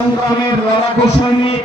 সংগ্রামের লড়াকু সৈনিক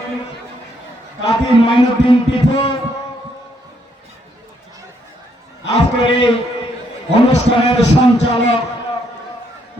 কাতির মাইনুদ্দিন টিপু। আজকের এই অনুষ্ঠানের সঞ্চালক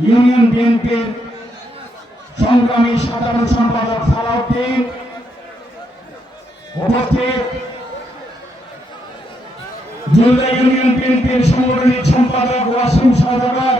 ইউনিয়ন বিএনপির সংগ্রামী সাধারণ সম্পাদক সালাউদ্দিন। উপস্থিত জুলদা ইউনিয়ন বিএনপির সাংগঠনিক সম্পাদক ওয়াসিম সহযোগর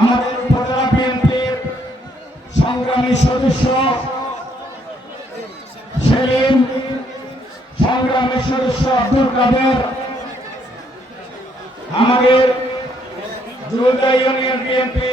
আমাদের উপজেলা বিএনপির সংগ্রামী সদস্য, সেলিম সংগ্রামী সদস্য আব্দুল কাদের। আমাদের জুলদা ইউনিয়ন বিএনপি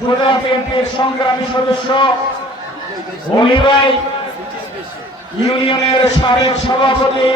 জুলদা বিএনপির সংগ্রামী সদস্য অলিভাই ইউনিয়নের সাবেক সভাপতি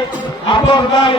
আবর ভাই,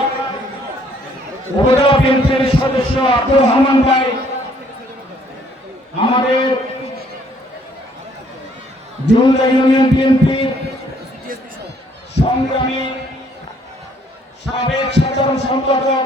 উপজেলা বিএনপির সদস্য আব্দুর রহমান ভাই। আমাদের জুলদা ইউনিয়ন সংগ্রামী সাবেক সাধারণ সম্পাদক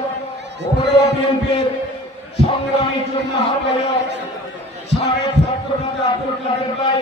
বিএনপির সংগ্রামী আহ্বায়ক সাবেক ছাত্রনেতা আব্দুল কাদের ভাই।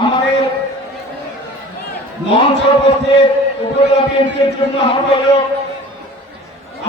আমাদের মঞ্চ উপস্থিত উপজেলা বিএনপির যুগ্ম আহ্বায়ক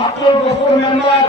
আব্দুল মেম্বার।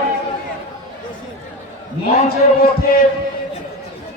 মঞ্চে উপস্থিত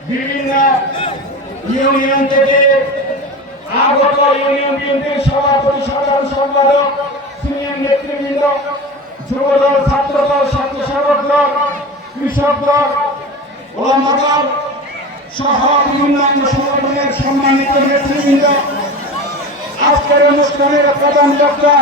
বিভিন্ন ইউনিয়ন থেকে আগত ইউনিয়ন বিএনপির সভাপতি, সাধারণ সম্পাদক, সিনিয়র নেতৃবৃন্দ, যুবদল, ছাত্রদল স্বেচ্ছাসেবক দল, কৃষক দল ওলামা সহ বিভিন্ন সংগঠনের সম্মানিত নেতৃবৃন্দ, আজকের অনুষ্ঠানের প্রধান বক্তা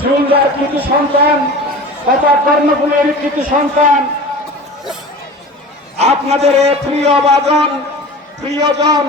ঝুলদার কৃতি সন্তান তথা কর্ণফুলের কৃতি সন্তান আপনাদের প্রিয় বাজন প্রিয়জন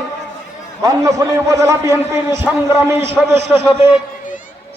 কর্ণফুলী উপজেলা বিএনপির সংগ্রামী সদস্য সচিব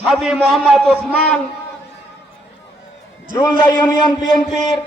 হাজি মোহাম্মদ ওসমান জুলদা ইউনিয়ন বিএনপির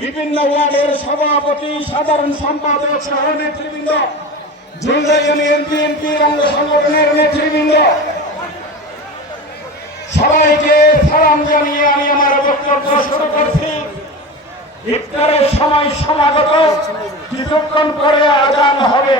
বিভিন্ন ওয়ার্ডের সভাপতি, সাধারণ সম্পাদক, সহ নেতৃবৃন্দ জুলদা ইউনিয়ন বিএনপির অঙ্গ সংগঠনের নেতৃবৃন্দ। সবাইকে সালাম জানিয়ে আমি আমার বক্তব্য শুরু ইফতারের সময় সমাগত কিছুক্ষণ পরে আজান হবে।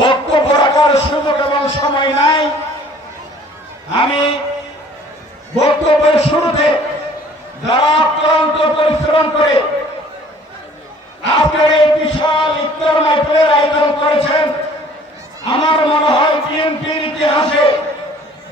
বক্তব্য রাখার সুযোগ এবং সময় নাই। আমি বক্তব্যের শুরুতে যারা অক্লান্ত পরিশ্রম করে আপনার এই বিশাল ইফতার মাইফিলের আয়োজন করেছেন, আমার মনে হয় বিএনপির ইতিহাসে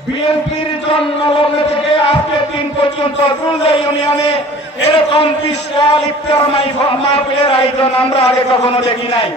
বিএনপির জন্মলগ্ন থেকে আজকের দিন পর্যন্ত জুলদা ইউনিয়নে এরকম বিশাল ইফতার মাহফিলের আয়োজন আমরা আগে কখনো দেখি নাই।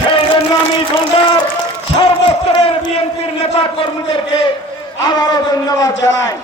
সেই জন্য আমি জুলদার সর্বস্তরের বিএনপির নেতা কর্মীদেরকে আবারও ধন্যবাদ জানাই।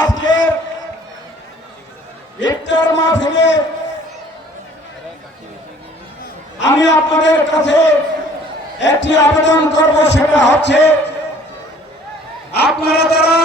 আজকের ইফতার মাহফিলে আমি আপনাদের কাছে একটি আবেদন করব, সেটা হচ্ছে আপনারা যারা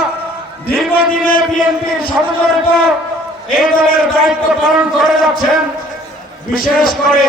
দীর্ঘদিনে বিএনপির সদস্যরিত এই দলের দায়িত্ব পালন করে যাচ্ছেন, বিশেষ করে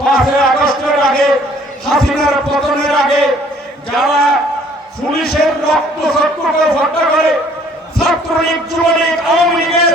পাঁচই আগস্টের আগে, হাসিনার পতনের আগে, যারা পুলিশের রক্ত শত্রুকে হত্যা করে ছাত্রলীগ, যুবলীগ, আওয়ামী লীগের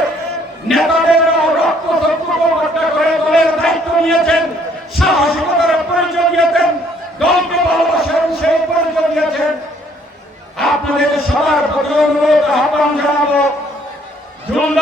নেতাদের রক্ত শত্রুকে হত্যা করে দলের দায়িত্ব নিয়েছেন, সাহসিকতার পরিচয় দিয়েছেন দলকে ভালোবাসেন সেই পরিচয় দিয়েছেন আপনাদের সবার প্রতি অনুরোধ আহ্বান জানাব জুলদা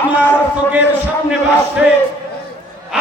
আমার চোখের সামনে ভাসছে।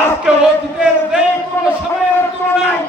আজকে অতীতের যে কোনো সময়ের তুলনায়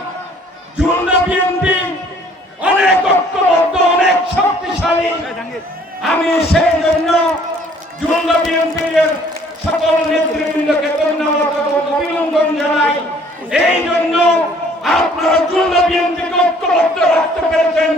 অনেক ঐক্যবদ্ধ, অনেক আমি সেই বিএনপির সকল নেতৃবৃন্দকে ধন্যবাদ এবং অভিনন্দন জানাই। এই জন্য আপনারা জুলদা বিএনপিকে ঐক্যবদ্ধ রাখতে পেরেছেন,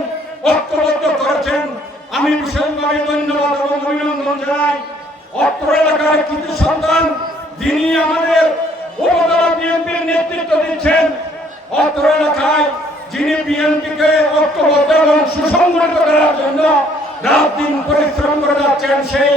ঐক্যবদ্ধ করেছেন। আমি বিশেষভাবে ধন্যবাদ এবং অভিনন্দন জানাই। অত্র এলাকার কিছু সন্তান যিনি আমাদের উপজেলা বিএনপির নেতৃত্ব দিচ্ছেন, অত্র এলাকায় যিনি বিএনপিকে ঐক্যবদ্ধ এবং সুসংগঠিত করার জন্য রাত দিন পরিশ্রম করে যাচ্ছেন সেই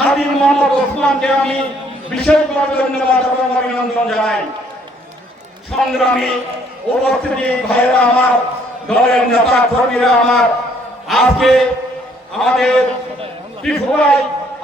হাবিব মোহাম্মদ ওসমানকে আমি বিশেষভাবে ধন্যবাদ এবং অভিনন্দন জানাই। সংগ্রামী উপস্থিতি, ভাইয়েরা আমার, দলের নেতা কর্মীরা আমার, আজকে আমাদের ভাই,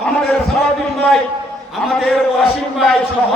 আমাদের সারাদিন ভাই, আমাদের ওয়াসিম ভাই সহ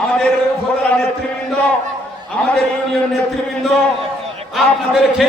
আমাদের উপজেলা নেতৃবৃন্দ, আমাদের ইউনিয়ন নেতৃবৃন্দ, আপনাদেরকে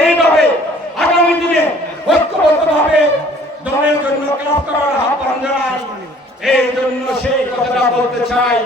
এইভাবে আগামী দিনে ঐক্যবদ্ধভাবে দলের জন্য কাজ করার আহ্বান জানাই এই জন্য সেই কথাটা বলতে চাই।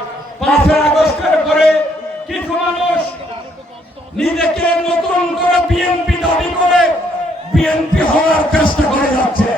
পাঁচই আগস্টের পরে কিছু মানুষ নিজেকে নতুন করে বিএনপি দাবি করে বিএনপি হওয়ার চেষ্টা করে যাচ্ছে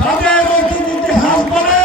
তাদের অতীত ইতিহাস বলে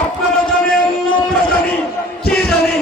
আপনারা জানেন আমরা জানি কি জানি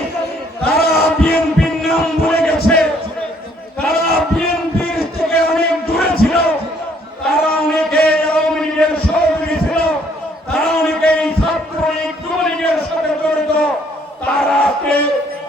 তারা বিএনপির নাম ভুলে গেছে তারা বিএনপির থেকে অনেক দূরে ছিল তারা অনেকে আওয়ামী লীগের সহযোগী ছিল তারা অনেকেই ছাত্রলীগ যুবলীগের সাথে জড়িত তারা আজকে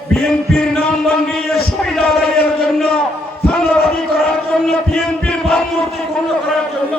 বিএনপির নাম ভাঙিয়ে সুবিধা আদায়ের জন্য সাংবাদিক করার জন্য বিএনপির ভাবমূর্তি পূর্ণ করার জন্য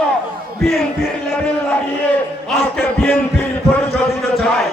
বিএনপির লেভেল লাগিয়ে আজকে বিএনপির পরিচয় দিতে চাই।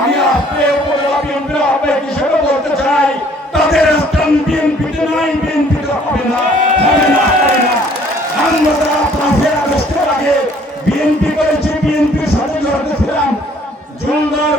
আমি আজকে উপজেলা বিএনপির হিসেবে বলতে চাই, তাদের স্থান বিএনপিতে নাই, বিএনপিতে হবে না হবে না হবে না।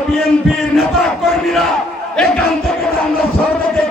বিএনপি নেতা কর্মীরা এখান থেকে আমরা সরকারকে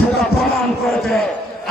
সেটা প্রমাণ করেছে।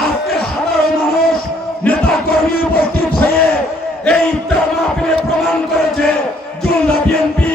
আজকে সাধারণ মানুষ নেতা কর্মী উপস্থিত হয়ে এই মাহফিলে প্রমাণ করেছে জুলদা বিএনপি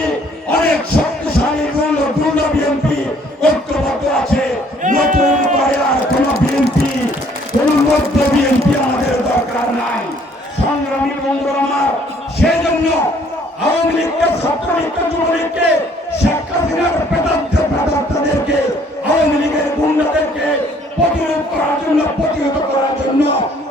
অনেক শক্তিশালী জুলদা বিএনপি ঐক্যবদ্ধ আছে। নতুন করে আর কোন বিএনপি, কোন মধ্য বিএনপি আমাদের দরকার নাই। সংগ্রামী বন্ধু আমার, সেজন্য আওয়ামী লীগকে, ছাত্রলীগকে, যুবলীগকে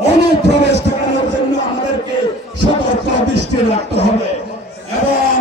অনুপ্রবেশ ঠেকানোর জন্য আমাদেরকে সতর্ক দৃষ্টি রাখতে হবে। এবং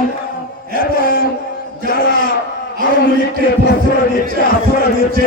এবং যারা আওয়ামী লীগকে প্রশ্রয় দিচ্ছে, আশ্রয় দিচ্ছে,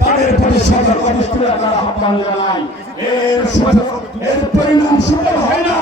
তাদের প্রতি সতর্ক দৃষ্টি রাখার আহ্বান জানাই এর সুফল- এর পরিণাম সুফল হয় না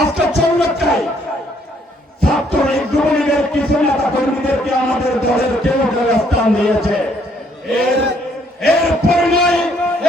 আজকে চৌরাত্রায় ছাত্রলীগ যুবলীগের কিছু নেতা কর্মীদেরকে আমাদের দলের কেউ কেউ স্থান দিয়েছে এর এর পরিণয়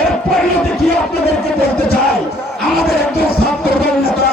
এর পরিণতি কি আপনাদেরকে বলতে চাই আমাদের একজন ছাত্র দল নেতা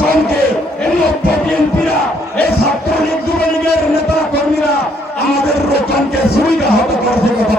রচনকে এই মধ্য বিএনপিরা, এই ছাত্রলীগ যুবলীগের নেতা কর্মীরা আমাদের লোকজনকে সুবিধা হতে করছে কথা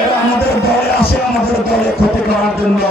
এরা আমাদের দলে আসে, আমাদের দলে ক্ষতি করার জন্য।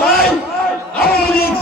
তাই আওয়ামী লীগ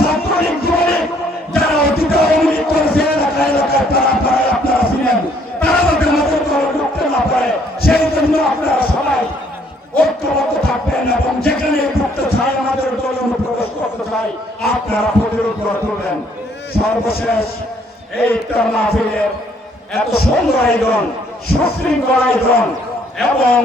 এই ইফতার মাহফিলের এত সুন্দর আয়োজন, সুশৃঙ্খল আয়োজন, এবং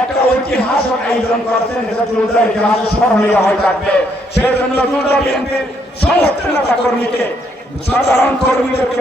একটা ঐতিহাসিক আয়োজন করেছেন যেটা ইতিহাসে স্মরণীয় হয়ে থাকবে। সেই জন্য বিএনপির সমস্ত নেতা কর্মীকে সাধারণ কর্মীদেরকে